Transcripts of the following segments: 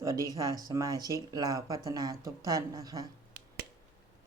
สวัสดีค่ะ สมาชิกลาวพัฒนาทุกท่านนะคะ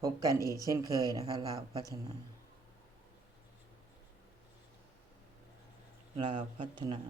พบกันอีกเช่นเคยนะคะลาวพัฒนาลาวพัฒนา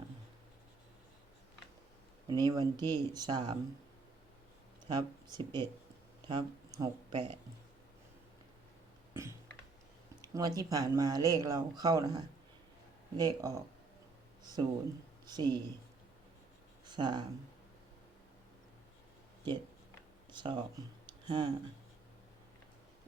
วันนี้วันที่สามทับสิบเอ็ดทับหกแปดงวดที่ผ่านมาเลขเราเข้านะคะ เลขออกศูนย์สี่สาม สองห้า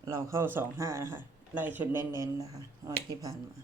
เราเข้าสองห้านะคะ ได้ชุดเน้นๆนะคะงวดที่ผ่านมา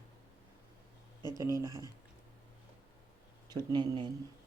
ได้ตัวนี้นะคะ ชุดเน้นๆ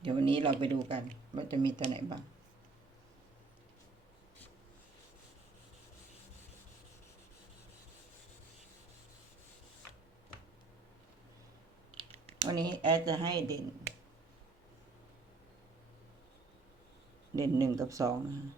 เดี๋ยววันนี้เราไปดูกัน ว่าจะมีตัวไหนบ้าง วันนี้แอดจะให้เด่น เด่นหนึ่งกับสองนะคะ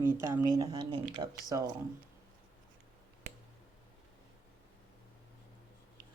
มีตามนี้นะคะหนึ่งกับสอง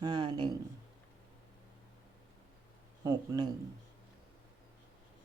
ห้าหนึ่งหกหนึ่ง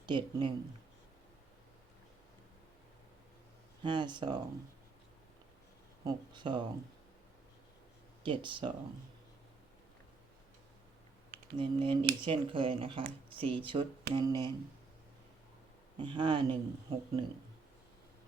เจ็ดหนึ่งห้าสองหกสองเจ็ดสอง เน้นๆอีกเช่นเคยนะคะสี่ชุดเน้นๆห้าหนึ่งหกหนึ่ง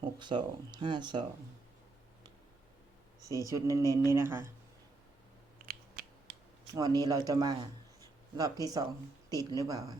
หกสองห้าสองสี่ชุดเน้นๆนี่นะคะวันนี้เราจะมารอบที่สองติดหรือเปล่าคะ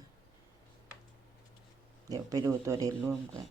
เดี๋ยวไปดูตัวเด่นร่วมกัน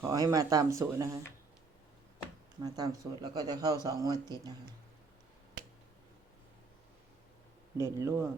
ขอให้มาตามสูตรนะคะ มาตามสูตรแล้วก็จะเข้าสองงวดติดนะคะ เด่นร่วม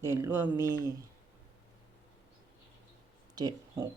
เด่นร่วมมีเจ็ดหก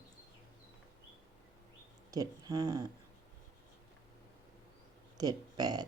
เจ็ดห้าเจ็ดแปด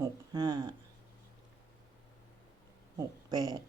หกห้าหกแปด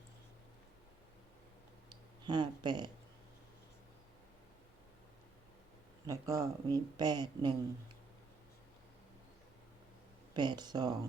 ห้าแปดแล้วก็มีแปดหนึ่งแปดสอง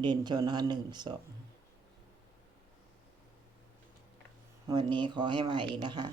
เด่นชนนะคะหนึ่งสองวันนี้ขอให้มาอีกนะคะ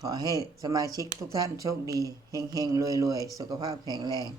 ขอให้สมาชิกทุกท่านโชคดี เฮงเฮงรวยรวย ๆ สุขภาพแข็งแรง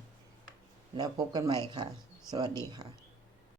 แล้วพบกันใหม่ค่ะ สวัสดีค่ะ